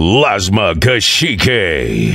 Lasma Kashike.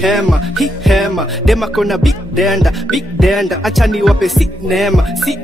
hema hi hema dema kona big denda big denda. Acha niwape si neema si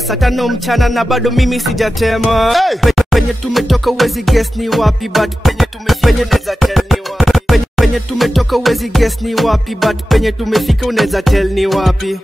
saa tano mchana na bado mimi sijatema. Hey! penye tumetoka uwezi guess ni wapi but penye tume penye tell ni wapi. Penye, penye tumetoka uwezi guess ni wapi but penye tumefika unaweza tell ni wapi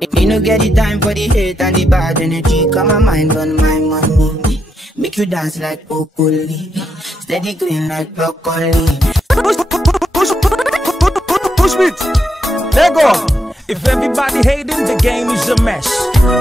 Me no get the time for the hate and the bad energy. Come my mind on my money. Make you dance like broccoli. Steady green like broccoli. Push push, push, push me. Let go. If everybody hating, the game is a mess.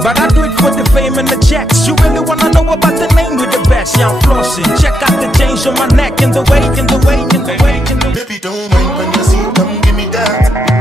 But I do it for the fame and the checks. You really wanna know about the name with the best? Yeah, I'm flossing. Check out the chains on my neck and the way, and the way, and the way, and the way. Baby, don't mind when you see, come give me that.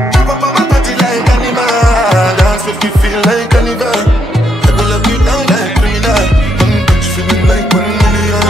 Make you feel like carnival. I will love you down like criminal. But you feeling like one million.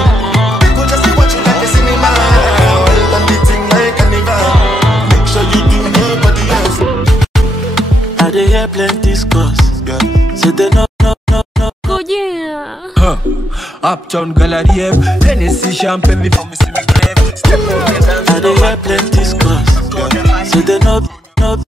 People just say watch you like a cinema. Well done the thing like carnival. Make sure you do nobody else. I dey hear plenty scores. Yeah. Say they no, no, no, no. Oh, huh. Uptown Gallery, Tennessee champagne before me see me grave. Step out and dance. I dey hear plenty scores. Say they no, no,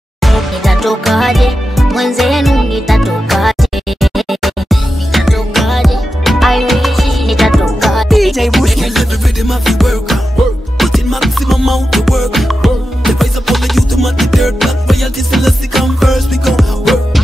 live to work. Put in maximum amount of work. The price upon the youth to at the dirt. Black royalty still as come first. We go work.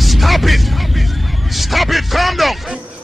Stop it! Stop it! Calm down!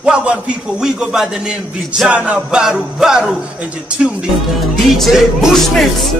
Wagwan people, we go by the name Vijana Baru Baru and you're tuned in DJ Bushmix.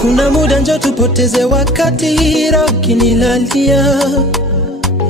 kuna muda njo tupoteze wakati ra ukinilalia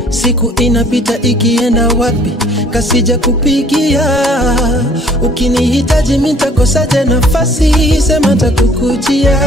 siku inapita ikienda wapi? Kasija kupigia. Ukinihitaji mitakosaje nafasi? Sema takukujia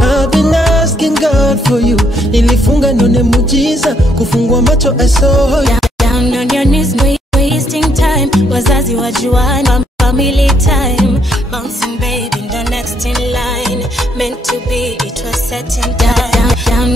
I've been asking God for you. Nilifunga nione mujiza kufungua macho I saw you. Down on your knees, wasting time. Wazazi family time. Baby, next in line. Meant to be, it was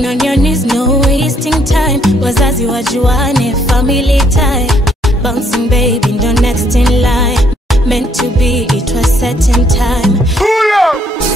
down on your knees, no wasting time. Wazazi wajuani, family time. Bouncing baby, the next in line. Meant to be, it was set in time.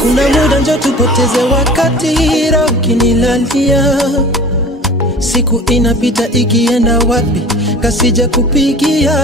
kuna muda njo tupoteze wakati ra ukinilalia siku inapita ikienda wapi? Kasija kupigia.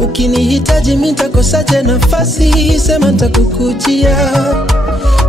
Ukinihitaji mitakosaje nafasi? Sema ntakukujia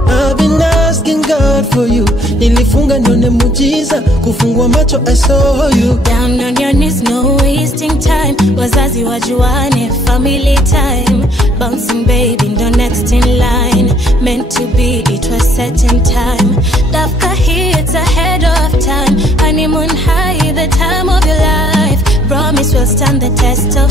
I've been asking God for you. Nilifunga nione mujiza kufungua macho I saw you. Down on your knees, no wasting time. Wazazi wajuane, family time. Bouncing baby, ndo next in line. Meant to be, it was set in time. Dafka hits ahead of time. Honeymoon high, the time of your life. Promise will stand the test of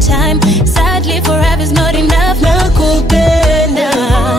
time. Sadly, forever's not enough. nakupenda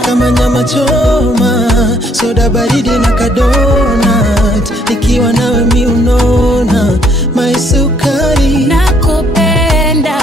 kama nyama choma soda baridi na kadonat ikiwa nawe mi unona maisukari Nakupenda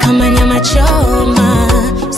kama nyama choma,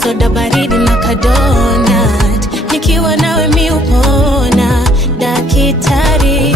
soda baridi na kadonat. Nikiwa nawe mi dakitari.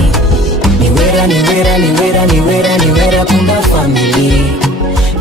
Niwera, niwera, niwera, niwera, niwera, kumba family.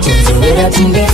Tunziwera, tumbe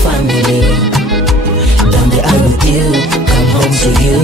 aisle with you, come home to you.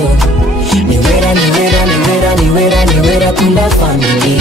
Niwera, niwera, niwera, niwera, niwera, kumba family.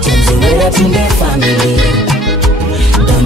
Tunziwera, tumbe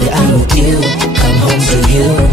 the aisle with you, home to you.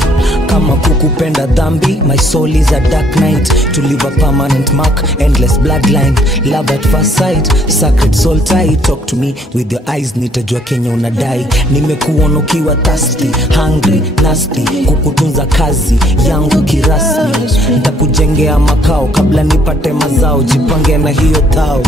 kama kukupenda dhambi my soul is a dark night. To leave a permanent mark endless bloodline. Love at first sight sacred soul tie. Talk to me with your eyes nitajua kenya unadai. Nimekuona ukiwa thirsty hungry nasty. Kukutunza kazi yangu kirasmi. Ntakujengea makao kabla nipate mazao. Jipange na hiyo thao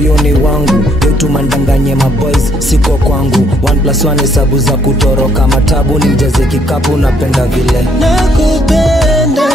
Huyu wangu. Wetu mandanganye maboys siko kwangu. One hesabu za kutoroka. Matabu ni mjaze kikapu napenda vile. Nakupenda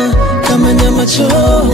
kama nyama choma.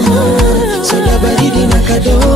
Soda baridi na kadonat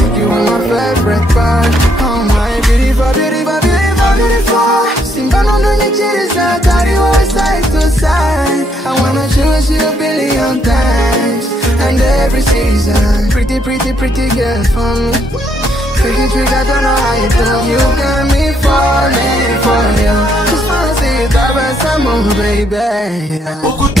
baby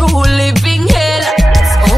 me living hell.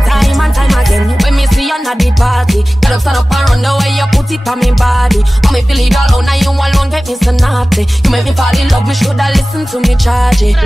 Time and time again, when me see you at the party, get up, stand up and run the way you put it on me body. I me feel it alone, now you alone get me so naughty. You make me fall in love, me shoulda listen to me charge it.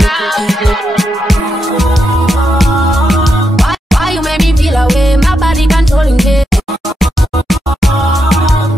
Why, why you make me feel away? My body controlling me.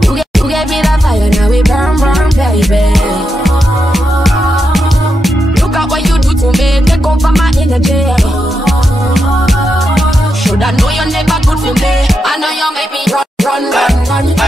You get, you get me that fire, now we burn, burn, baby. Look at what you do to me, take over my energy.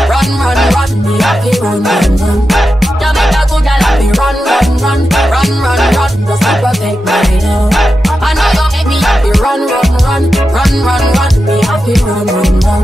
Run, run, run. Me happy run, run, run. You make a good girl happy run, run, run, run, run, run. Just to protect my love. I know you make me happy run, run, run, run, run, run. Me happy run, run, run.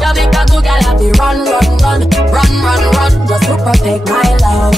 You make a good girl happy run, run, run, run, run, run. Just to protect my love.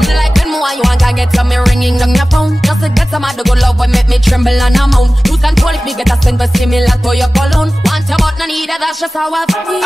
Me like when more you want to get some me ringing down your phone Just to get some of the good love will make me tremble and a moan You control if me get a scent but similar to your cologne Want your but no need it, that's just how I feel.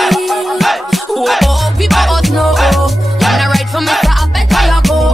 Oh, oh, people both know? You're not right for me, so I bet where you go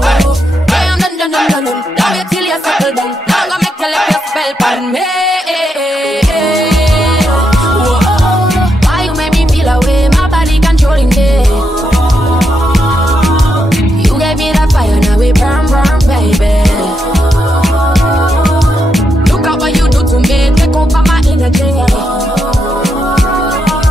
Damn, dun, dun, dun, dun, dun. Love you till you settle down. Now I'm gonna make you let your spell on me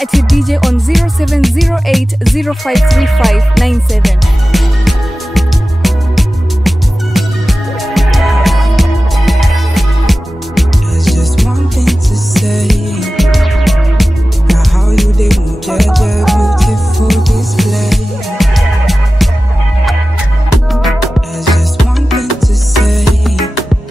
at DJ on 0708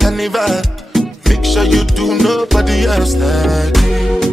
Carnival. Make sure you do nobody else like me.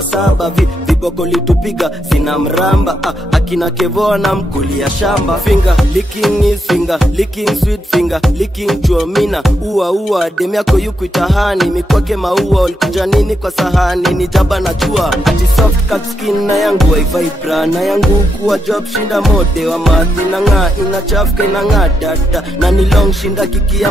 Ah, nachora saba vi, viboko litupiga sina mramba ah, akina kevoa na mkulia shamba. Finger licking is finger licking sweet finger licking chuomina ua ua demi yako yukuitahani mikwake maua ulikuja nini kwa sahani? Ni jaba na jua. Ati soft cut skin na yangu waivibra na yangu kuwa job shinda mode wa mathi. Na ng'aa inachafuka inang'aa dada. Na ni long shinda kiki kikia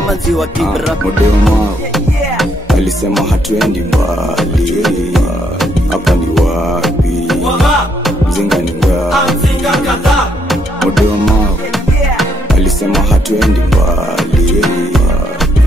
maziwa kibra. Modema alisema hatuendi mbali, hapa ni wapi? Mzinga ni ngapi? Modema alisema hatuendi mbali,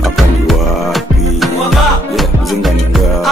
hapa ni wapi? Mzinga ni ngapi?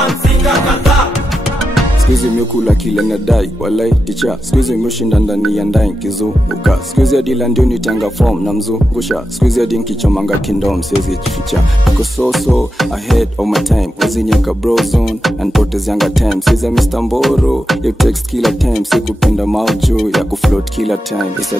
Skuizi imekula kile nadai walai ticha skuizi imeshinda ndani ya ndai nkizunguka skuizi adila ndio nitanga form na mzungusha. Skuizi adi nkichomanga kindom siwezi jificha. Niko so so ahead of my time. Wazinyeka bro zone and potezianga time. Siza Mr. Mboro you text kila time. Sikupenda mauju ya kufloat kila time. It's a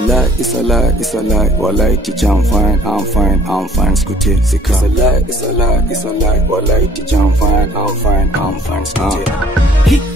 lie walai ticha I'm fine I'm fine I'm fine. Skutie zika. It's a lie walai ticha I'm fine I'm fine I'm fine. Skutie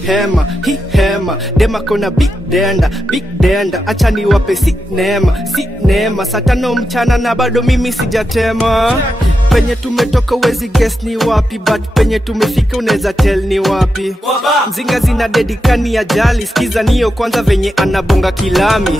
hi hema hi hema. Dema kona big denda big denda. Acha niwape si neema si neema. Saa tano mchana na bado mimi sijatema. Penye tumetoka uwezi guess ni wapi but penye tumefika unaweza tell ni wapi. Mzinga zina dedikani ya jali skiza niyo kwanza venye anabonga kilami.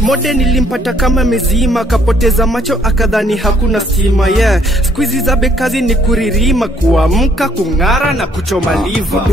Mode nilimpata kama mezima kapoteza macho akadhani hakuna stima yeah. Skuizi za bekazi ni kuririma kuamka kung'ara na kuchoma liva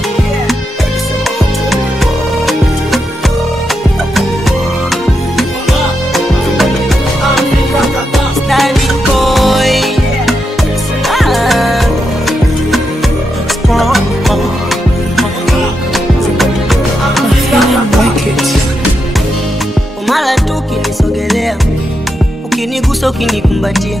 ukinikumbatia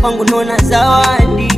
kwangu naona zawadi.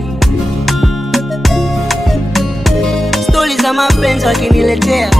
Stori za mapenzi wakiniletea.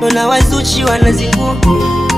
Naona wazuchi wanazingua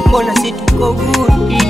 mbona si tuko gudi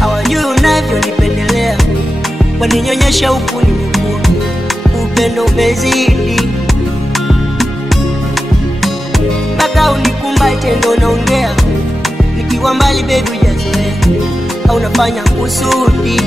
hawajui unavyonipendelea. Waninyonyesha huku nimekua upendo umezidi. Mpaka unikumbate ndo naongea. Nikiwa mbali ujazoea au nafanya kusudi.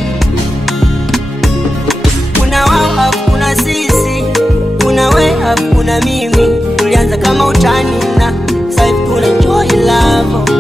Kuna wao kuna sisi kuna we afu kuna mimi. Tulianza kama utani na saivi tuna enjoy love.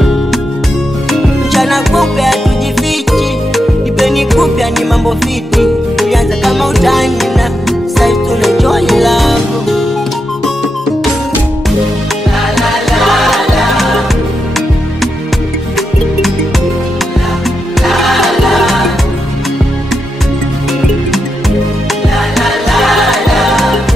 Mchana kupe tujifichi, ipeni kupya ni mambo fiti. Tulianza kama utani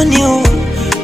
wende utaniua,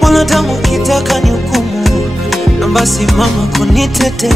mwanadamu kitaka ni hukumu, na basi mama kunitete,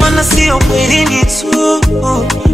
mana sio mwilini tu,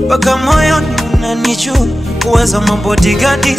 mpaka moyoni unanijua uwezo mambo digadi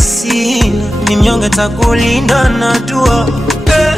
ni mnyonge takulinda na dua. Eh,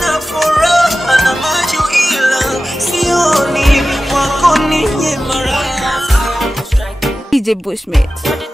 na furaha na Bushmate.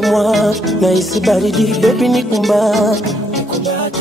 Minawe mwa mwa naisi baridi. Bebi nikumba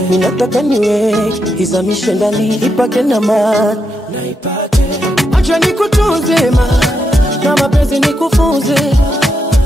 minataka niwe izamishe ndani ipake na ma acha nikutunze ma na mapenzi nikufunze.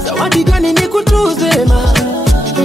Zawadi gani nikutuze ma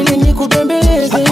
ili nikubembeleze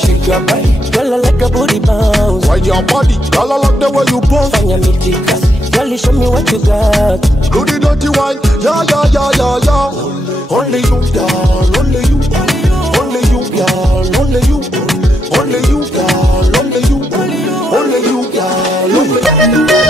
Shake your body, girl, I like a booty bounce. Why your body, girl, I like the way you bounce. Fanya mitikasi, girl, show me what you got. Do the dirty wine, yeah, yeah, yeah, yeah, yeah. Only you, girl, only you, only you, girl, only you, only you, girl, only you, only you, girl,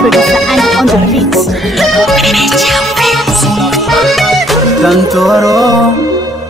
Producer Ali on the beat. Tantoro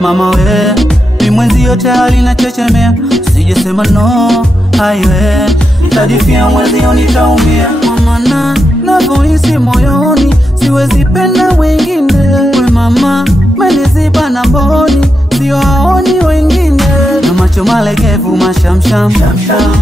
mama we ni mwenzi yote alinachechemea, na chechemea. Sijesema no aiwe tajifia mwenzio nitaumia mamana navohisi moyoni siwezi penda wengine. We mama meniziba na mboni siwaoni wengine. Na macho malegevu mashamsham.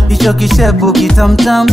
Hicho kishepu kitamtam.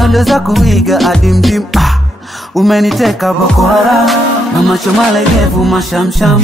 Nondo za kuiga adimdim ah umeniteka Boko Haram. Na macho malegevu mashamsham,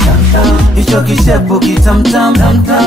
hicho kishepu kitamtam,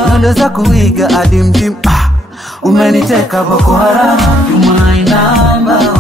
nondo za kuiga adimdim. Ah, umeniteka Boko Haram, you my number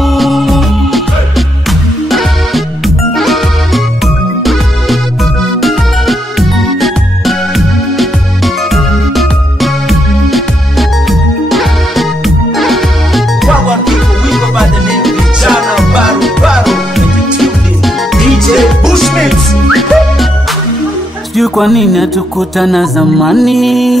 kwa nini hatukutana zamani?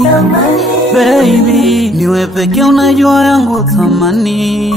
Baby niwe peke unajua yangu thamani.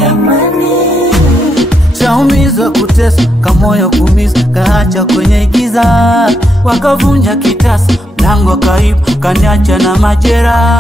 Chaumizwa kutesa kamoyo kumiza kaacha kwenye giza. Wakavunja kitasa mlango kaibu kaniacha na majera.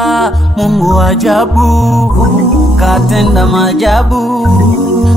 Mungu wajabu ajabu katenda majabu,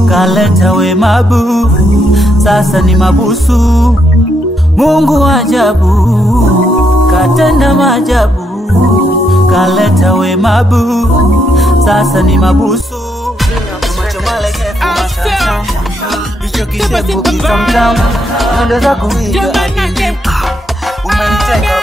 kaleta wemabu. Sasa ni mabusu. Mungu wajabu ajabu katenda majabu kaleta wemabu, sasa ni mabusu. Macho malegevu hicho za kuiga. Umeniteka.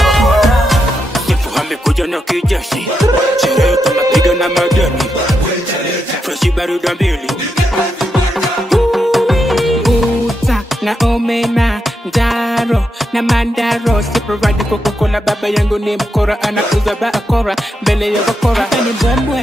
Amekuja na kijeshi, sherehe tunapiga na madeni, freshi barida mbili. Uta na omena ndaro na mandaro siporadi coca-cola. Baba yangu ni mkora anakuza bakora mbele ya bakora. Hapa ni mbwembwe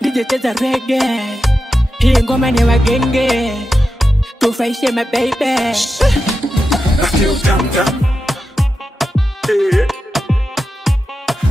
DJ cheza rege hii ngoma ni wagenge tufaishe mabebe Nasikia Eh.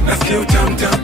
Nasikia utamtam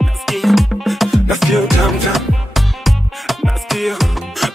Nasikia Nasikia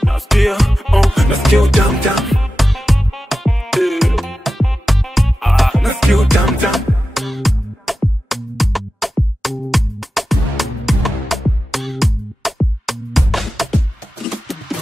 Nasikia Oh Nasikia utamtam Eh. Nasikia utamtam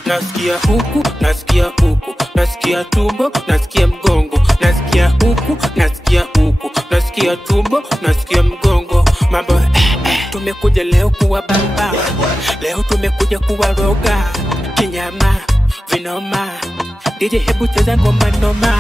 nasikia huku nasikia huku. Nasikia tumbo nasikia mgongo. Nasikia huku nasikia huku. Nasikia tumbo nasikia mgongo. Mambo eh, eh. tumekuja leo kuwa bamba. Leo tumekuja kuwa roga. Kinyama vinoma. Dj hebu cheza ngoma noma.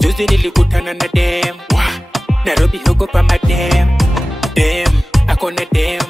Juzi nilikutana na dem. Nairobi hugopa madem. Dem akona dem.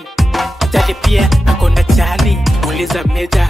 Chali pia akona chali uliza meja.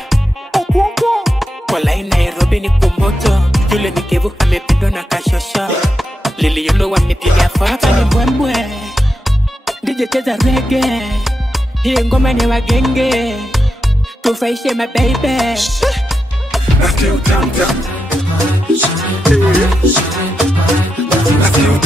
Kwa lai Nairobi ni kumoto, yule ni kevu amepindwa na kashosho, liliolo wamepiga foto. Ni mbwembwe, DJ cheza rege, hii ngoma ni wagenge, tufaishe I feel. I feel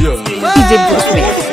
you're. DJ Bruce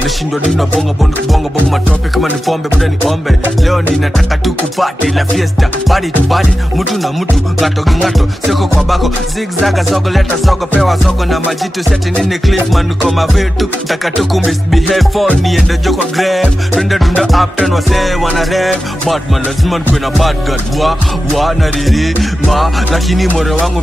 nashindwa duna bonga bonga bonga bonga matope. Kama ni pombe buda ni ombe leo ninataka tu kupati la fiesta. Body to body mtu na mtu ngato ngato. Soko kwa bako zigzaga zogo leta zogo pewa zogo na majitu. Seti nini cliffman uko mavitu taka tu kumisbehave for niende jo kwa grave. Twende dunda uptown wasee wana rev batman lazima nikuwe na bad girl. Wa wa na riri ma. Lakini more wangu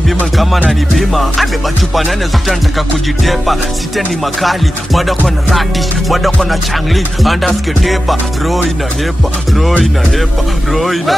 mbima kama nanipima amebeba chupa nane zote nataka kujitepa. Siteni makali bado kona radish wadoko na changlin andasketapa roinahepa roinahepa roina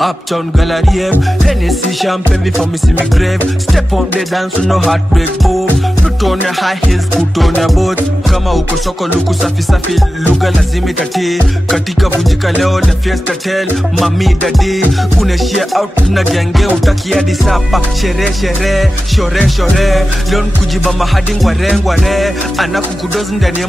Uptown Gallery Hennessy champagne before me see me grave. Step on the dance with no heartbreak move Put on your high heels, put on your boots Kama uko soko luku safi safi Lugha lazima itatii Katika vunjika leo na fiesta tell Mami dadi Unashare out na genge utaki hadi sapa. Sherehe sherehe, shore shore. Leo kujiba mahadi ngware ngware. Ana kukudozi ndani ya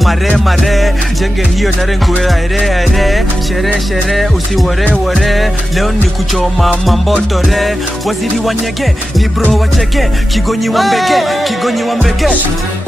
mare mare. Jenge hiyo nare nguwe aire aire. Sherehe sherehe usiwore wore Leo ni kuchoma mambotore Waziri wanyege ni bro wacheke, Kigonyi wa mbege, kigonyi wa mbege Shine,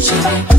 shine,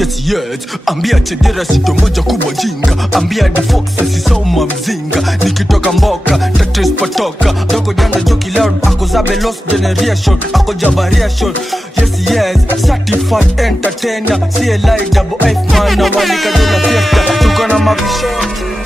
Yes, yes, ambia chedera sito moja kubwa jinga. Ambia difox asisoma mzinga. Nikitoka mboka tatrespotoka doko jana joki leo ako zabe lost generation ako jabariation yes yes. Certified entertainer CLI double F man. Na walikadola fiesta. Tuko na mavisho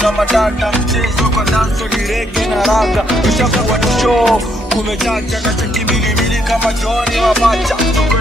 na madata mchezo kwa danso ni rege na raga. Ushakuwa tusho kumechacha na cheki milimili kama joni Mapacha tuko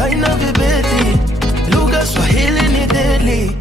saina vibeti lugha swahili ni deli.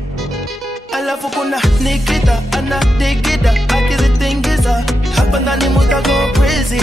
Alafu kuna nikita anadigida akizitingiza. Hapa ndani mutago crazy.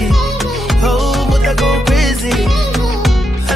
Oh mutago crazy.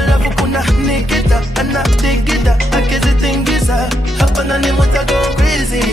Alafu kuna nikita anadigida akizitingiza. Hapa ndani mutago crazy.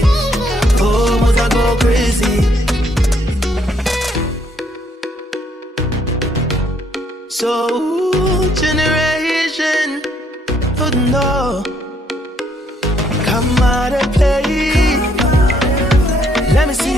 Oh mutago crazy. So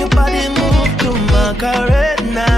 your body move to Macarena.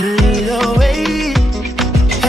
Lead away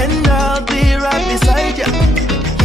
And I'll be right beside you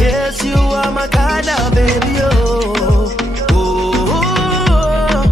Yes, you are my kind of baby, oh. Oh, oh, oh.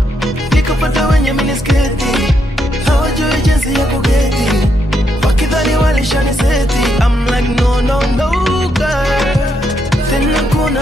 Nikapata wenye minisketi hawajui jinsi ya kuketi wakidhani walishaniseti I'm like no no no girl. Tena kuna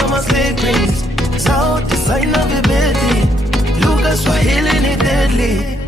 saina vibeti lugha swahili ni deadly.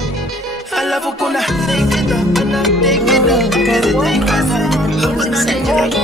Alafu kuna nikita ana nikita kizitikisa hapa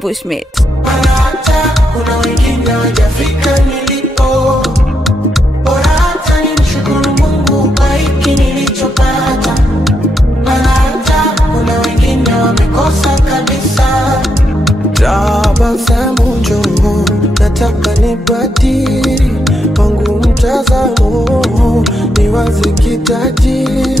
nibadili wangu mtazamo ni wazi kitajiri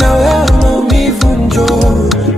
na wewe maumivu njo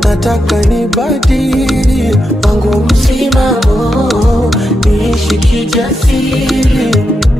nataka nibadili. Wangu msimamo niishi kijasiri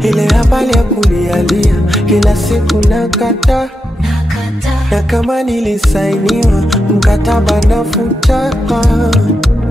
ile habari ya kulialia kila siku nakata. Na kama nilisainiwa mkataba nafuta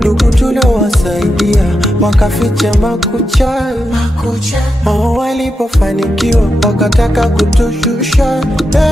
ndugu tuliowasaidia wakaficha makucha. Makucha. Oh, walipofanikiwa wakataka kutushusha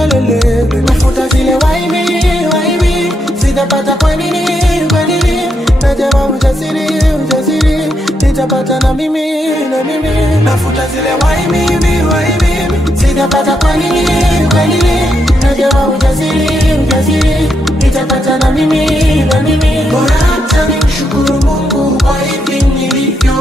elele nafuta zile waibi waibi sitapata kwa nini kwa nini? Najama ujasiri ujasiri. Nitapata na mimi na mimi. Nafuta zile waibi waibi sitapata kwa nini kwa nini? Najama ujasiri ujasiri nitapata na mimi na mimi. Bora hata nimshukuru Mungu kwa hivi nilivyo.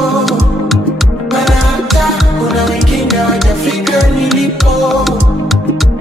Maana hata kuna wengine hawajafika nilipo.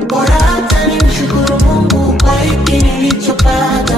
Bora hata nimshukuru Mungu kwa hiki nilichopata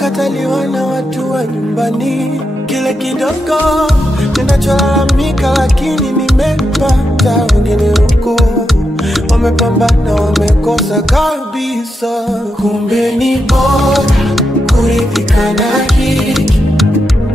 nilishakataliwa na watu wa nyumbani. Kile kidogo ninacholalamika lakini nimepata wengine huko wamepambana wamekosa kabisa. Kumbe ni bora kuridhika na hiki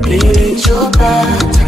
nilichopata.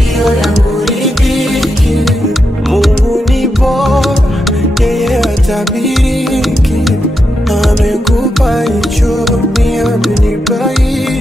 Hiyo yangu ridhiki. Mungu ni bora yeye atabiriki. Amekupa hicho ni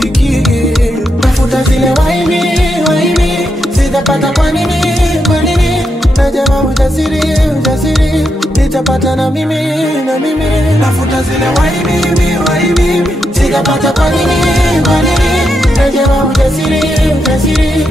tafuta zile waimi waimi, sitapata kwa nini kwa nini? Najama ujasiri ujasiri. Nitapata na mimi na mimi. Tafuta zile waimi waimi, sitapata kwa nini kwa nini? Najama ujasiri ujasiri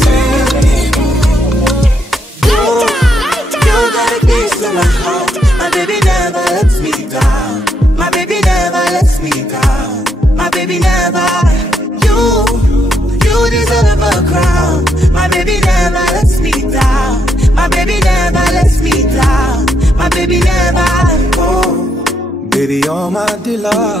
Never. Oh. Baby, you're my dealer.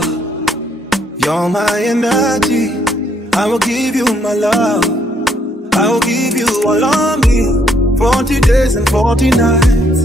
You're my energy. I will give you my love. I will give you all of me. 40 days and 40 nights.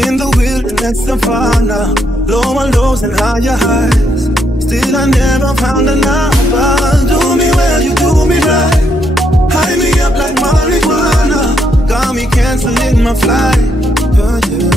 In the wilderness Savannah. Lower lows and higher highs. Still, I never found another. Do me well, you do me right. High me up like marijuana. Got me canceling my flight. Yeah, yeah.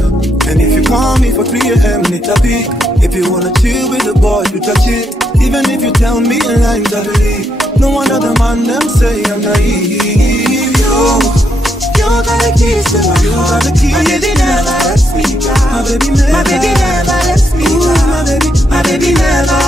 You call me for 3 a.m., it's a peak. If you wanna chill with the boy, you touch it. Even if you tell me lines, I believe. No one other man them say I'm naive. Yo, You got a kiss to my heart. My baby never lets me down. my baby never, My baby never lets me Ooh, down. my baby, My baby never.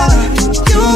You,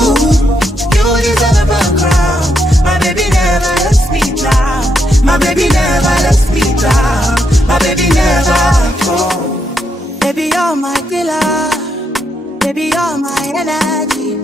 you deserve a crown. My baby never lets me down. My baby never lets me down. My baby never. Oh. Baby, you're my killer. Baby, you're my energy.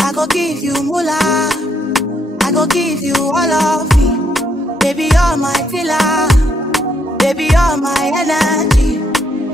I go give you moolah. I go give you all of me. Baby, you're my killer. Baby, you're my energy.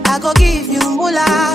I go give you moolah.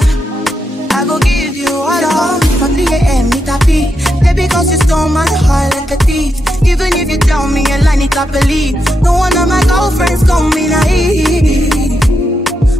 I go give you all of me. From 3 a.m. it a beat. Baby, cause you stole my heart like a thief. Even if you tell me a lie, it I believe. No one of my girlfriends call me naive.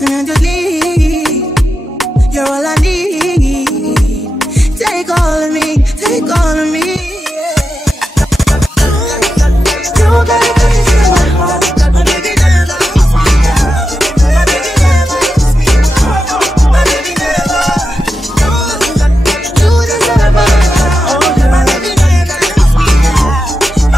And I just need,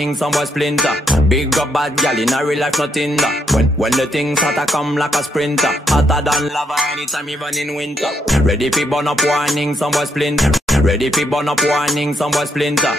warning, some boy splinter. Big up bad gal in a real life, nothing that. When when the things hotter come like a sprinter, hotter than lava anytime, even in winter. Ready for burn up warning, some boy splinter. Ready for burn up warning, some boy splinter.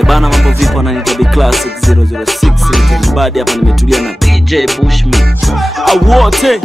ebana mambo vipo ananita be classic 006 mbadi hapa nimetulia na dj bushman awote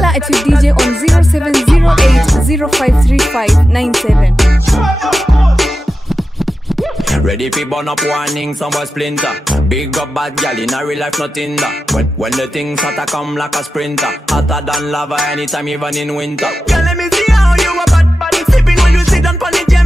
Hala at your DJ on 0708-053597. Ready fi burn up warning, some boy splinter. Big up bad gal in a real life, nothing that. When when the things hotter come like a sprinter, hotter than lava anytime, even in winter. Girl, let me see how you a bad bad Sipping when you sit down pon it, yeah,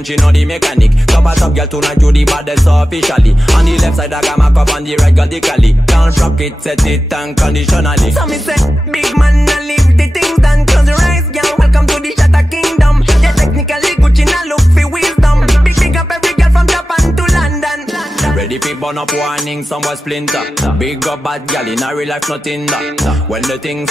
and she know the mechanic. Top a top girl tonight, you the baddest officially. On the left side, I got my cup on the right, got the cali. Can't rock it, set it unconditionally. So me say, big man, I leave the things done Close your eyes, girl, welcome to the Shatter Kingdom Yeah, technically Gucci, now look for wisdom Big, big up every girl from Japan to London Ready fi burn up warning, some boy splinter. Big up bad gal in a real life, nothing that. When the things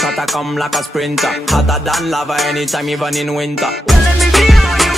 hotter come like a sprinter, hotter than lava anytime, even in winter. dance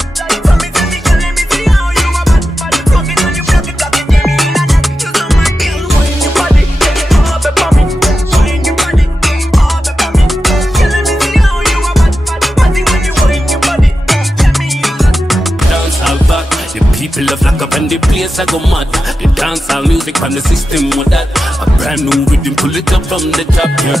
people of lock up and the place I go mad. The dance all music from the system with that. A brand new rhythm, pull it up from the top, yeah.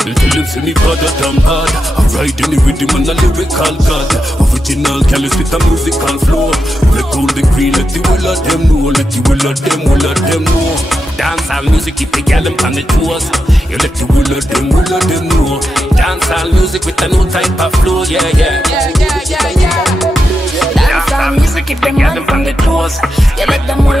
Until you see me brother damn hard. I ride in the rhythm and the lyrical god. Original callous with a musical flow. Red, gold, and green, let the will of them know. Let the will of them, will of them know. Dance all music, keep the gal on the toes. You let the will of them, will of them know. Dance all music with a new type of flow, yeah, yeah. Yeah, yeah, yeah, yeah. Dance all music, keep them man from the toes. You let them all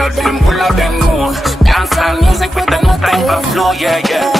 of them, all of them know. Dance all music with a new type of flow, yeah, yeah.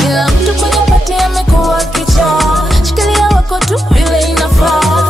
Kila mtu kwenye pati amekuwa kichaa, shikilia wako tu vile inafaa.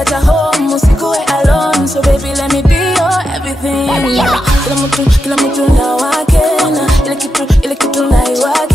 At home, usikuwe alone. So baby, let me be your everything. Kila mtu, kila mtu na wake na ile kitu, ile kitu na iwake.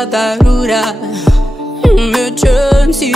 Cha dharura emergency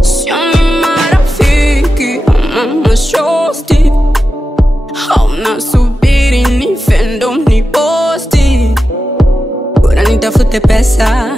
sioni marafiki ama mashosti hauna subiri ni fendo ni posti. Bora nitafute pesa.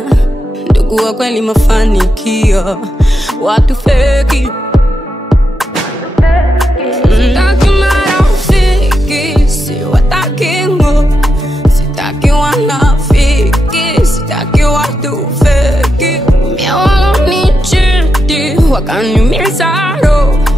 Ndugu wa kweli mafanikio watu feki And you mirror sorrow.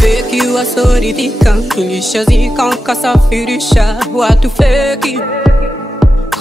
Feki wasoridhika, nilishazika nkasafirisha. Watu feki,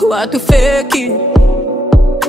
watu feki,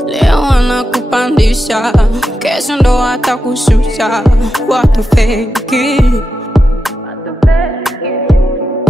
leo wanakupandisha, kesho ndo watakushusha. Watu feki,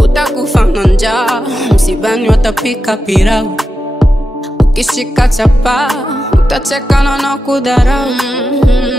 utakufa na njaa, msibani watapika pilau, ukishika chapa utachekana na kudharau. Mm, Bora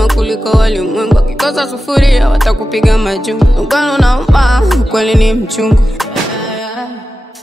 nyama kuliko walimwengu, wakikosa sufuria watakupiga majungu. Ukweli unauma, ukweli ni mchungu.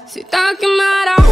Sitaki marafiki,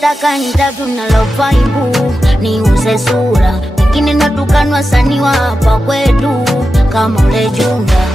nataka interview na lovaibu niuze sura, lakini natukanwa sani wa hapa kwetu. Kama ule Junda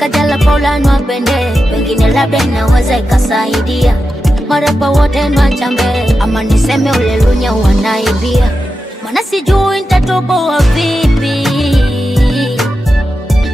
Kajala Paula nwapende, pengine labda inaweza ikasaidia. Marapa wote nwachambe, ama niseme ule Lunya wanaibia, mana sijui nitatoboa vipi,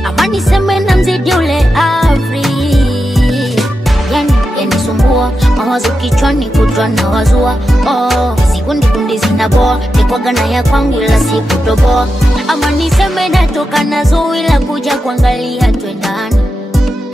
ama niseme na mzidi ule Afri mawazo kichwani kutwa na wazua. Oh, sikundi kundi zinaboa. Nikwaga na ya kwangu ila sikutoboa. Ama niseme natoka nazo ila kuja kuangalia twendani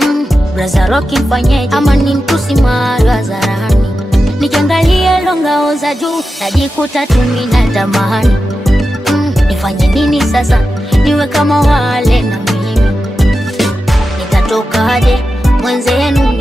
mm, braza mfanyeje? Ama ni mtusi mahali nikiangalia longao za juu najikuta tumi na tamani. Mm, nifanye nini sasa? Niwe kama wale na mimi. Nitatokaje mwenzenu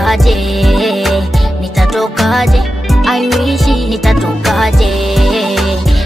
nitatokaje? Nitatokaje? I wish nitatokaje?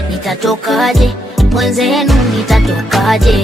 Nitatokaje? Mwenzenu nitatokaje?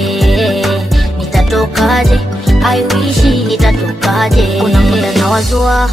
Nitatokaje? I wish nitatokaje? Kuna muda na wazua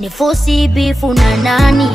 nifosi bifu na nani?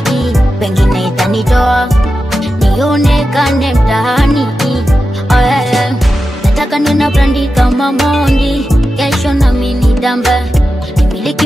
Pengine itanitoa. Nionekane mtaani. Nataka niwe na brandi kama mondi. Kesho nami nitambe nimiliki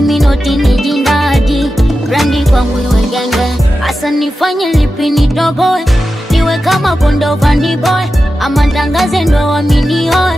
minoti ni jindadi brandi kwangu iwe genge. Hasa nifanye lipi nitoboe? Niwe kama kondo fandi boy ama ntangaze ndo waminioe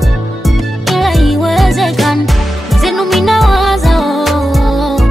ila iwezekana zenu minawaza oh.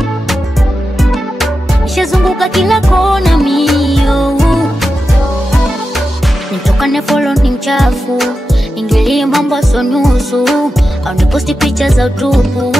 nishazunguka kila kona mio. Nitokane folo ni mchafu ingilie mambo sonusu au niposti picha za utupu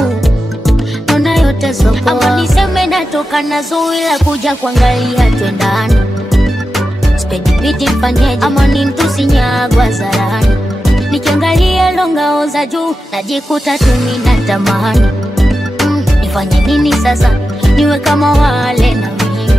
yote soko ama niseme natoka nazo ila kuja kuangalia twendani spedipiti mfanyeje? Ama ni mtu sinyagwa zarani. Nikiangalia longao za juu najikuta tumi na tamani. Mm, nifanye nini sasa? Niwe kama wale na mimi.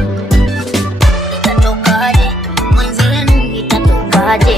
Nitatokaje? Mwenzenu nitatokaje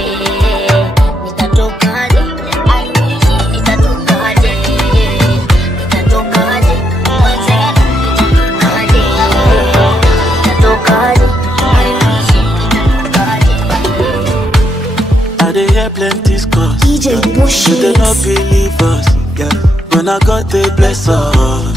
But they not believe us. Yeah. When I got the bless us.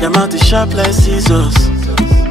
Them out to sharp like scissors.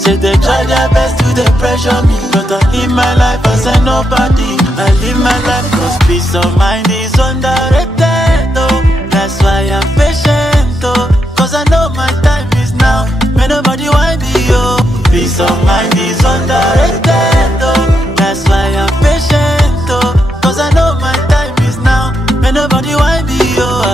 Say they try their best to they pressure me But I live my life as a nobody I live my life cause peace of mind is underrated oh. That's why I'm patient oh. Cause I know my time is now May nobody want me oh. Peace of mind is underrated oh. That's why I'm patient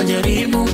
majaribu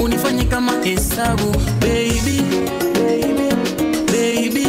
unifanye kama hesabu baby, baby, baby,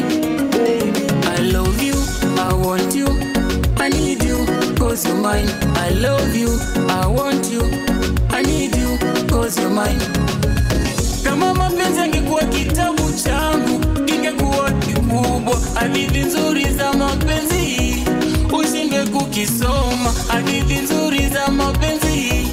baby. I love you, I want you, I need you, cause you're mine. I love you, I want you, I need you, cause you're mine. Kama mapenzi angekuwa kitabu changu, kingekuwa kikubwa. Hadithi nzuri za mapenzi ushinde kukisoma. Hadithi nzuri za mapenzi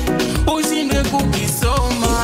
ushinde kukisoma.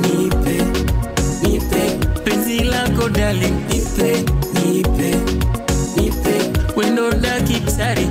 Nipe, nipe. Penzi lako darling, nipe, nipe, nipe. Wendo daktari,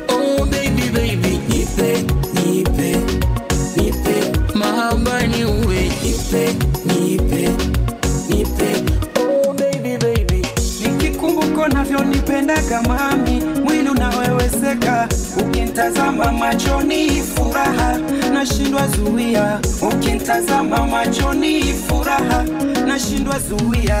ukintazama machoni furaha nashindwa zuia. Ukintazama machoni furaha nashindwa zuia.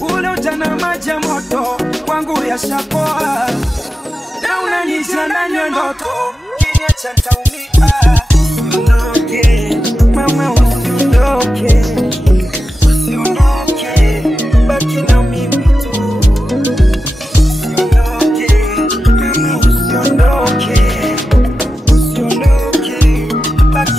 Ule ujana maji moto kwangu yashapoa. Na unanichanganya ndoto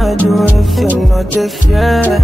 Not do if you're not a fair,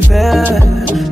fair.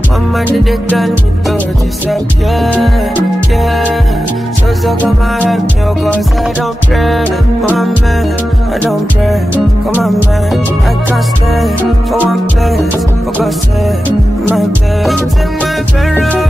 Mama did they tell me to disappear, yeah. So, so come and help me, oh, cause I don't pray, oh, my man, I don't pray. Oh, come on, man, I can't stay for one place, for God's sake, my place. Take my friend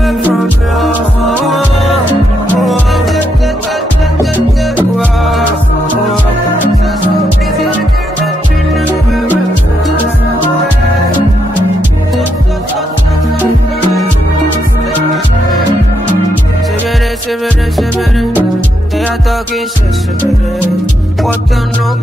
No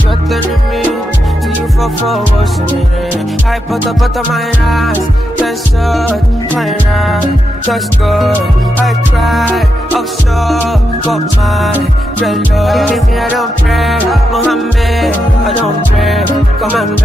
you for I put the out my eyes good I cry, I'm But my dreadlocks me, I don't pray. Mohammed, I don't pray. Come on,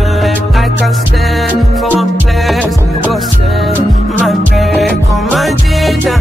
I can't stand for one place. Go say my prayer. Come on,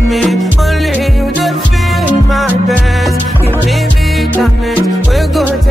me. Only you defeat my best. Give me vitamin.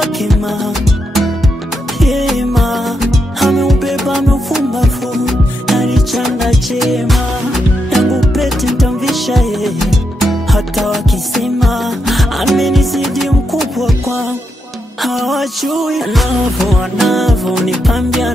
wangu kukwakema hema ameubeba ameufumbafu nalichanga chema yangu pete ntamvisha yeye hata wakisema amenizidi mkubwa kwa hawajui anavo anavo nipambia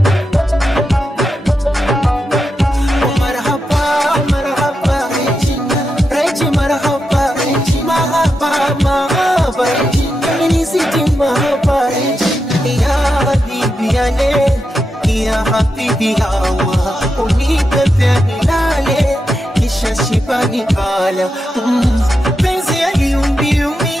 habibi hawa, unipe pia nilale, kisha shiba nikala. Mm, penzi ya yumbiumi,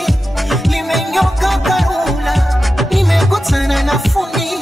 limenyoka karula, nimekutana na fundi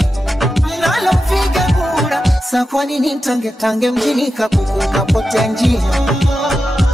mnalopiga kura. Sa kwa nini tange tange mjini kakuku njia?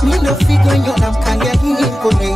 Mindo figo nyo na mkangia hili kone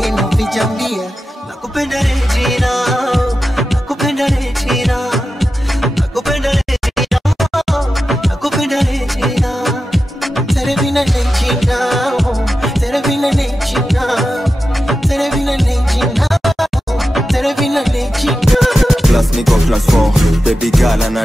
Regina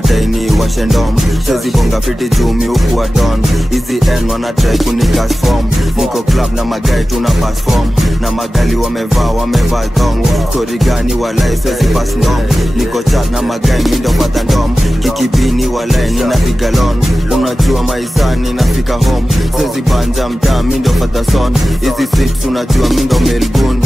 Отдай мне ni washendom sezi bonga fiti jumi huku wa don. Hizi n wanatrai kunikasfom niko club na magai tuna pass form na magali wamevaa wamevaa thong. Stori gani walai sezi pass ndom. Niko chat na magai mindo pata ndom. Kikibini walai ninapiga lon. Unajua maisani nafika home. Sezi banja mtaa mindo fathason hizi streets unajua mindo melgun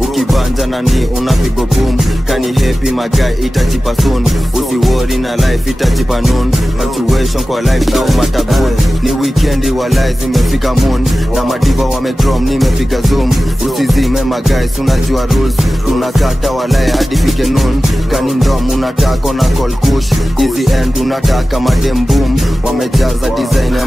ukibanja nani unapigo boom. Kani happy magai itachipa soon. Usiwori na life itachipa noon punctuation kwa life na umatagun ni weekendi walai zimefika moon. Na madiva wamedrom nimepiga zoom. Usizime magais unajua rules. Tunakata walai hadi fike noon. Kani ndom unataka na call kush. Easy end unataka madem boom. Wamejaza design ya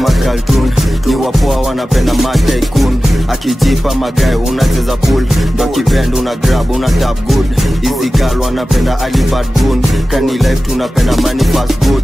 makaltun ni wapoa wanapenda mataikun akijipa magae unacheza pool. Ndo kipenda una grab una tap good. Easy girl wanapenda alibad gun kani life tunapenda money fast good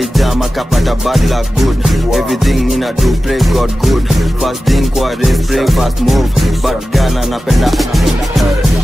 alijama kapata bad luck good. Everything ina do pray god good. Fast thing kwa race pray fast move. But gana napenda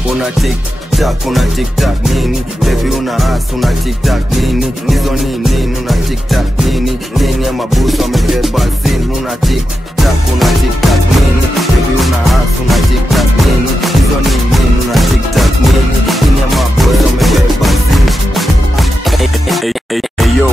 una tick tak una tiktak nini? Bebi una as una tiktak nini? Hizo ni nini? Una tiktak nini? Nini ama busu amebeba basin una tiktak una tiktak nini? Bebi una as una tiktak nini? Hizo ni nini? Una tiktak nini? Nini ama busu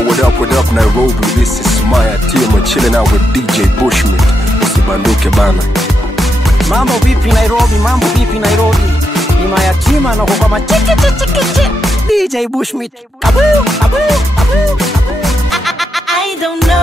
what up, what up, Nairobi? This is Maya Timo chilling out with DJ Bushmit. Usibanduke bana. Mambo vipi Nairobi? Mambo vipi Nairobi? Ni mayatima na kwa macheke cheke cheke. DJ Bushmit. Abu abu abu. I don't know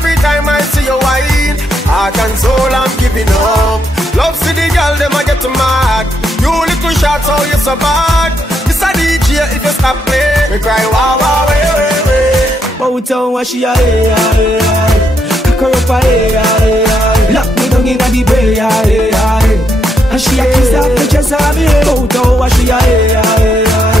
little shots, how you so bad. This a DJ if you stop play, me cry wow wow way way way. Bout on what she a hey hey hey Cock her up a hey hey hey Lock me down inna the bay hey hey hey And she a kiss off the chest of me Bout on what she a hey hey hey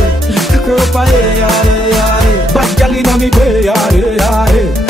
Cock her up a hey hey hey Bad gal inna me bay hey hey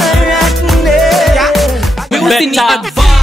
Me usini advice,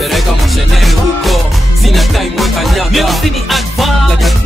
advice. pereka moshene huko. Sina time weka nyaka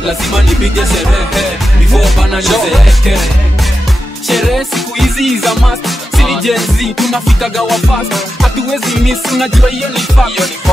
lazima nipige sherehe. Before bana nizeeke sherehe siku hizi za mast sini jenzi tunafikaga wa fast. Hatuwezi miss unajua hiyo ni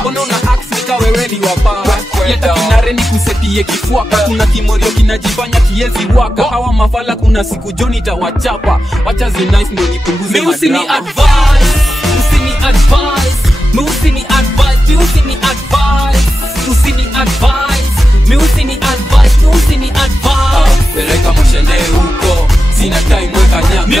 mbona una ax nika wewe ni wapa yata kinare ni kusetie kifuaka. Kuna kimorio kinajifanya kiezi waka. Hawa mafala kuna siku joni tawachapa wachazi nice ndo nipunguze usini advice, usini advice, me usini advice, me usini advice, usini advice, me usini advice, usini advice. pereka moshene huko sina time weka Me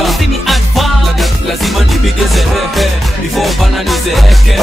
lazima nipige sherehe before bana nizeeke.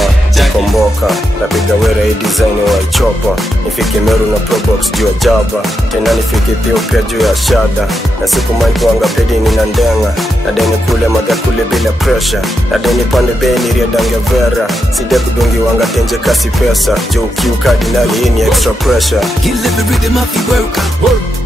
Komboka, napiga wera hii design waichopa. Nifike Meru na Probox juu ya jaba tena nifike pia upya juu ya shada. Na siku maikuanga pedini na ndenga. Na deni kule maga kule bila pressure. Na deni pande beniriadange vera. Side kudungiwanga tenje kasi pesa. Juu kiukadinali hii ni extra pressure. Rhythm of the work.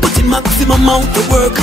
Put in maximum amount of work.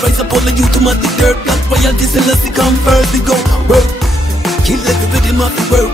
The rise up all the youth to my dirt. Black royalties and let's come first. We go work. Kill every rhythm of the work.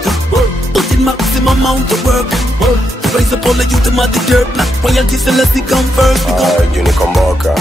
Put in maximum amount of work. The rise up all the youth to my dirt. Black royalties and let's come first. We go. Ah, juu ni komboka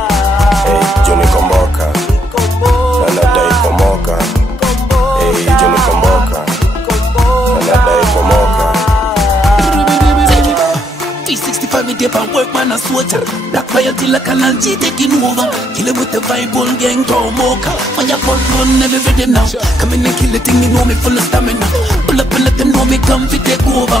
paper work, man, a soldier. Black fire till a canal G taking over. Kill it with the Bible gang, throw mocha. Fire for gun, never ready now. Come in and kill the thing, you know me full of stamina. Pull up and let them know me come to take over.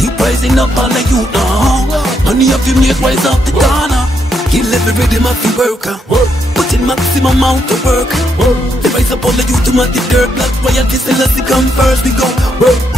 Keep rising up all the youth uh. now. Honey, if you make wise out the corner. Uh. Kill every rhythm of the worker. Uh. Put in maximum amount of work. They rise up all the youth, to my the dirt. Black royalty, still as they come first, we go.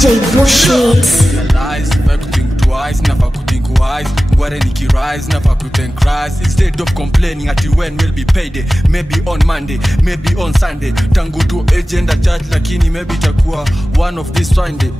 DJ Bushmeat. realize could think twice, never could think wise. Ngware nikirise, never could think rise. Instead of complaining at you when will be payday, maybe on Monday, maybe on Sunday. Tangu tu agenda church, lakini maybe itakuwa one of this Sunday.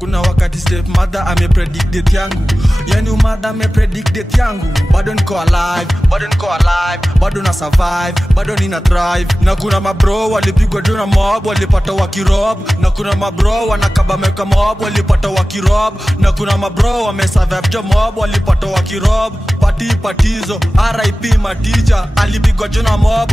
Kuna wakati step mother amepredict date yangu. Yani umada amepredict date yangu. Bado niko alive bado niko alive bado na survive bado nina thrive. Na kuna mabro walipigwa juu na mob walipata wakirob. Na kuna mabro wanakabameka mob walipata wakirob. Na kuna mabro wamesurvive jo mob walipata wakirob pati patizo rip maticha alipigwa jona na mob.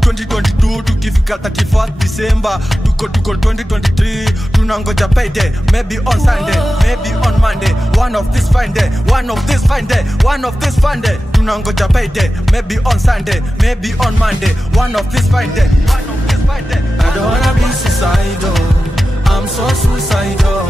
2022 tukifika 34 December. Tuko tuko 2023 tunangoja payday maybe on Sunday maybe on Monday. One of this fine day one of this fine day one of this fine day tunangoja payday maybe on Sunday maybe on Monday. One of this fine day I don't wanna be suicidal I'm so suicidal.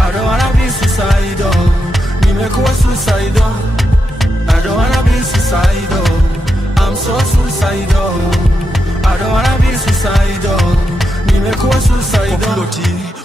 I don't wanna be suicidal nimekuwa suicidal I don't wanna be suicidal. I'm so suicidal. I don't wanna be suicidal. Nimekuwa suicidal.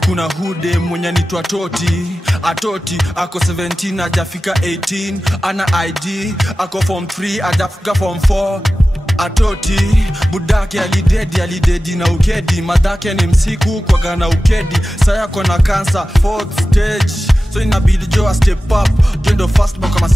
Kuna hude mwenye nitwa toti. Atoti ako 17 ajafika 18 ana id ako form 3 ajafika form 4 atoti budake alidedi alidedi na ukedi. Madhake ni msiku kwaga na ukedi. Sayako na kansa fourth stage. So inabidi jo a step up. Jendo fast ba kama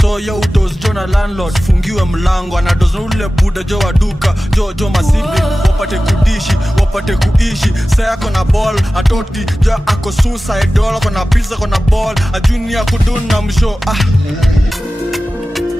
so yo udos jo na landlord fungiwe mlango. Anados ule buda jo wa duka. Jo jo masibli wapate kudishi wapate kuishi. Sayako na ball atoti. Jo ako suicidal kona pizza kona ball. Ajuni ya kudun na msho ah.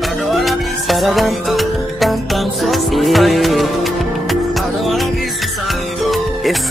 I don't wanna be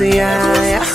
yeah, yeah.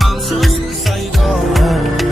I'm so suicidal. I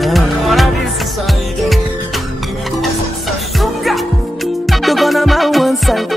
don't wanna be suicidal. My one side.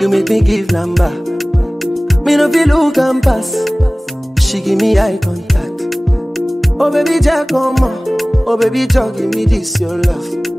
You make me give number. Me no feel look and pass. She give me eye contact. Oh baby, Jack, come on. Oh baby, Jack, give me this your love.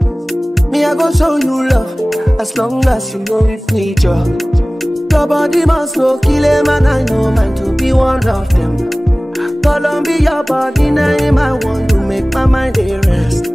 Me I go show you love as long as you know it need you. Your body must go kill a man. I know mine to be one of them. Columbia your body name I want to make my mind a rest.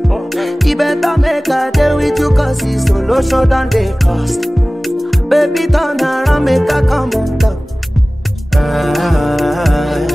You better make a deal with you cause it's so low short than they cost. Baby turn around make a come on top. Ah,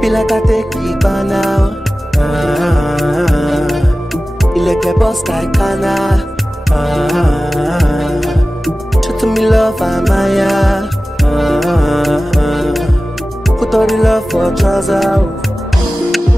like I take it by now. Ah, you a boss like Kana. Ah, to me love I'm Maya. Ah, put all the love for trouser.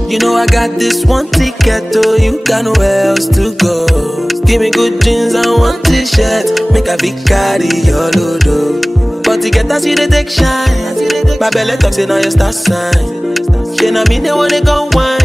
You know I got this one ticket to you got nowhere else to go. Give me good jeans and one t-shirt, make a big carry your load. oh. But to get that, see the take shine. My belly talks in all your star sign. She na me they wanna go wine.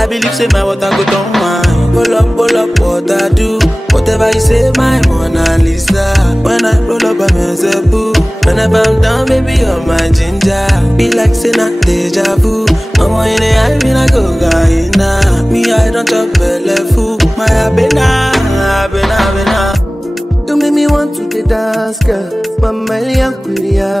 I believe say my water go down wine. Pull up, pull up, what I do. Whatever you say, my Mona Lisa. When I roll up, I'm a. Whenever I'm down, baby, you're my ginger. Be like say not deja vu. I'm in the eye, me like go guy nah. Me I don't chop belly fool. My abena, abena, abena. You make me want to the dance, girl. Liankulia.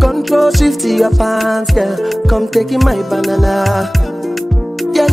Control shift to your pants, girl. Come taking my banana.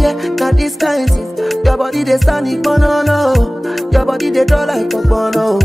Yeah, yeah, now this kind thing. Your body they stand it, no, no. Your body they draw like a bono.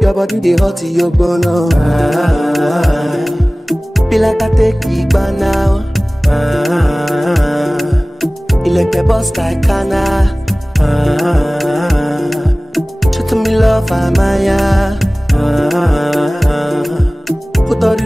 Your body they hot in your bono. Ah, be like I take it by now. Ah, like a boss like Kana. Ah, show to me love, I'm. Ah, put all the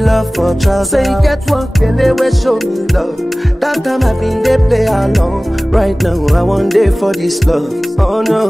love for trust. Say you get one they will show me love. That time I been they play along. Right now I want day for this love. Oh no,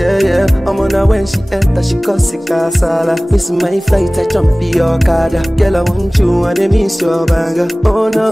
Yeah, yeah. I'm on her when she enter, she cause it casala. Miss my flight, I jump in your Okada. Girl, I want you and I miss your banger. Oh no,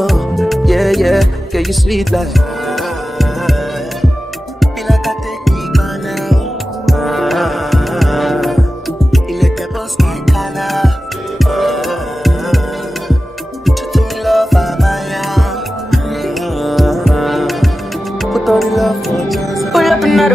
yeah, yeah. Girl, you sweet like.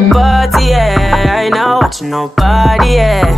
Party, yeah. I ain't not watching nobody, yeah.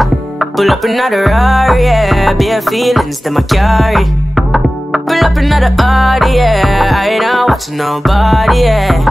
Pull up another Rari, yeah. Bare feelings that I carry. Pull up another Audi, yeah. I ain't not watching nobody, yeah.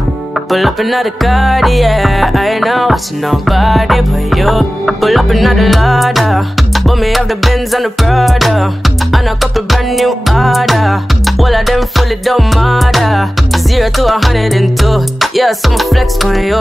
Pull up another card, yeah. I ain't not watching nobody but you. Pull up another ladder. Put me off the Benz and the Prada. And a couple brand new order. All of them fully don't matter. Zero to a hundred and two. Yeah, some flex on you.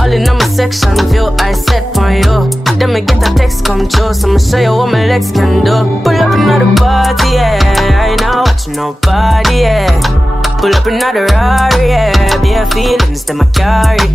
All in on my section view, I set on you. Then me get a text come true, so I'ma show you what my legs can do. Pull up another party, yeah. I ain't not watching nobody, yeah. Pull up another Rari, yeah. Bare feelings that I carry.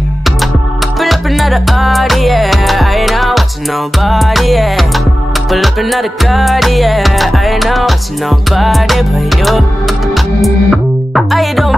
Pull up another Audi, yeah. I ain't not watching nobody, yeah. Pull up another card, yeah. I ain't not watching nobody but you. I don't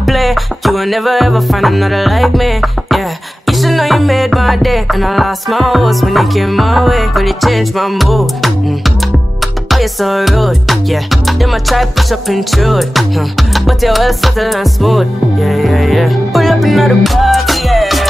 you will never ever find another like me, yeah. You should know you made my day, and I lost my horse when you came my way, but it changed my mood. Mm. Oh, you're so rude, yeah. Then I try push up and intrude, huh. but you're well settled and smooth, yeah, yeah, yeah. Pull up another party, yeah.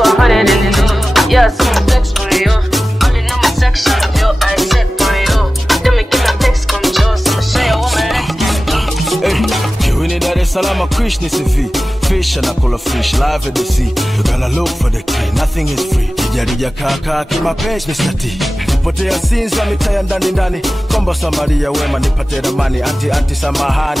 Kiwini Dar Krish ni CV. Fish and I call a fish, live at the sea. You gotta look for the key, nothing is free. Kijarija kaka kimapenzi Mr. T. Potea Sinza mitaa ya ndani ndani, komba Samaria wema nipate ramani, anti anti samahani.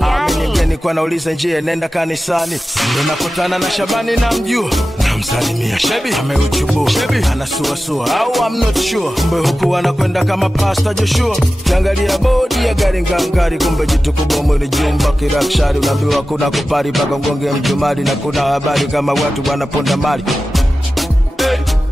Amini gani? kwa nauliza njia, nenda kanisani. Ndio nakutana na Shabani namjua, namsalimia Shebi ameuchubua, Shebi anasuasua au I'm not sure. Kumbe huku anakwenda kama pasta Joshua. Kiangalia bodi ya gari ngangari, kumbe jitu kubwa mwili jumba kirakshari. Unaambiwa kuna kupari paka mgonge mjumari, na kuna habari kama watu wanaponda mali.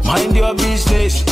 Mind your business,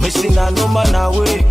missing a no man away.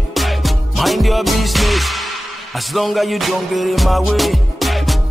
Mind your business, as long as you don't get in my way.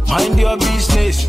Mind your business,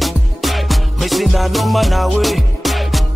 missing a no man away.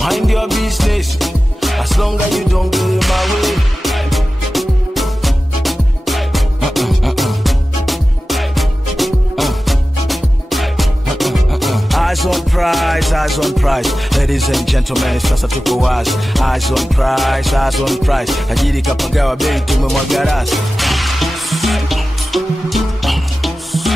Mind your business, as long as you don't get in my way. Eyes on prize, eyes on prize. Ladies and gentlemen, sasa tuko wazi. Eyes on prize, eyes on prize. Tajiri kapagawa bei tumemwaga rasi.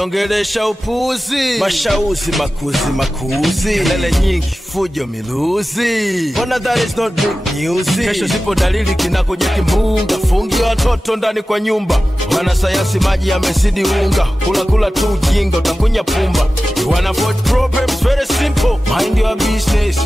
Kujiongelesha upuzi, mashauzi makuzi makuzi, lele nyingi, fujo miluzi. Mbona that is not big news? Kesho zipo dalili kinakuja kimbunga, fungi watoto ndani kwa nyumba. Wanasayansi maji yamezidi unga, kula kula tu ujinga, utakunya pumba. You wanna avoid problems, very simple. Mind your business.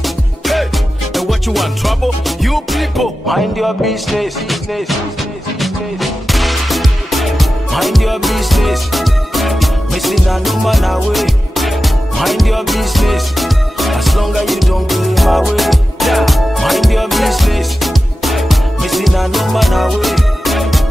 Hey, and what you want, trouble? You people, mind your business. business, business, business. Mind your business. Missing a no man away. Mind your business. As long as you don't in my way. Mind your business. Missing a no man away.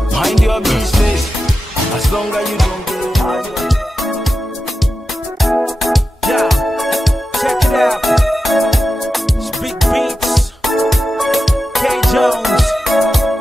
Mind your business. As long as you don't in my way. Yeah, check it out. It's Beats, K Jones.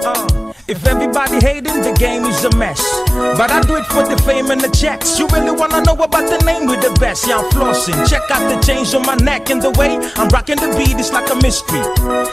Uh, if everybody hating, the game is a mess. But I do it for the fame and the checks. You really wanna know about the name with the best? Yeah, I'm flossing. Check out the chains on my neck and the way I'm rocking the beat. It's like a mystery.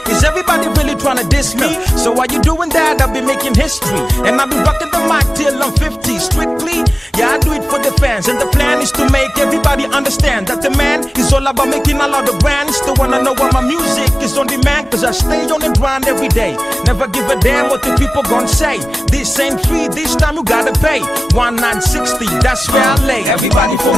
Is everybody really trying to diss me? So while you doing that, I'll be making history. And I'll be rocking the mic till I'm 50. Strictly, yeah, I do it for the fans. And the plan is to make everybody understand that the man is all about making a lot of brands. Still wanna know why my music is on demand, cause I stay on the grind every day. Never give a damn what the people gon' say. This ain't free, this time you gotta pay. 1960, that's where I lay. Everybody from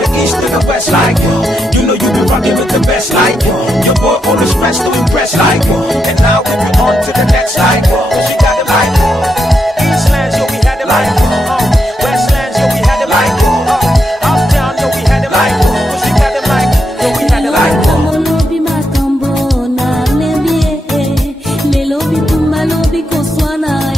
the east to the west, like you know you be rocking with the best, like your boy always pressed to impress, like and now be on to the next, like cause you got it, like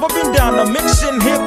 never been down. a minute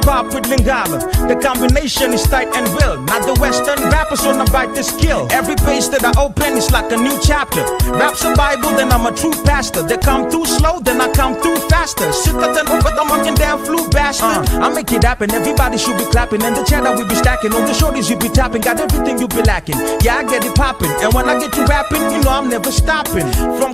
hop with Lingala. The combination is tight and real. Not the Western rappers wanna bite the skill. Every page that I open is like a new chapter. Rap's a Bible, then I'm a true pastor. They come too slow, then I come through faster. Shit that then over the monkey damn flu bastard. Uh. I make it happen. Everybody should be clapping. And the cheddar we be stacking. On the shorties you be tapping. Got everything you be lacking. Yeah, I get it popping. And when I get to rapping, you know I'm never stopping. From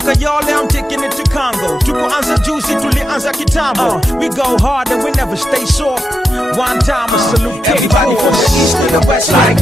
Kayole, I'm taking it to Congo. To Anza Juicy to Lianza Kitambo. Uh. we go hard and we never stay soft. One time a salute Everybody from the east to the west, like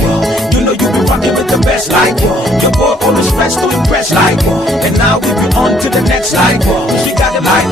you know you be rocking with the best, like your boy always pressed to impress, like and now we be on to the next, like we got it, like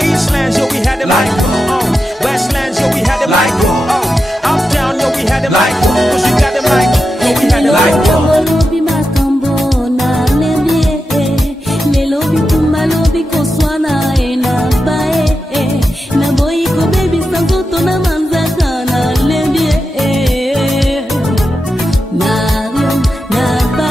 Eastlands, yo, we had it, like uh, Westlands, yo, we had it, like uh, Uptown, yo, we had it, like cause we got it, like yo, we had it, like lobi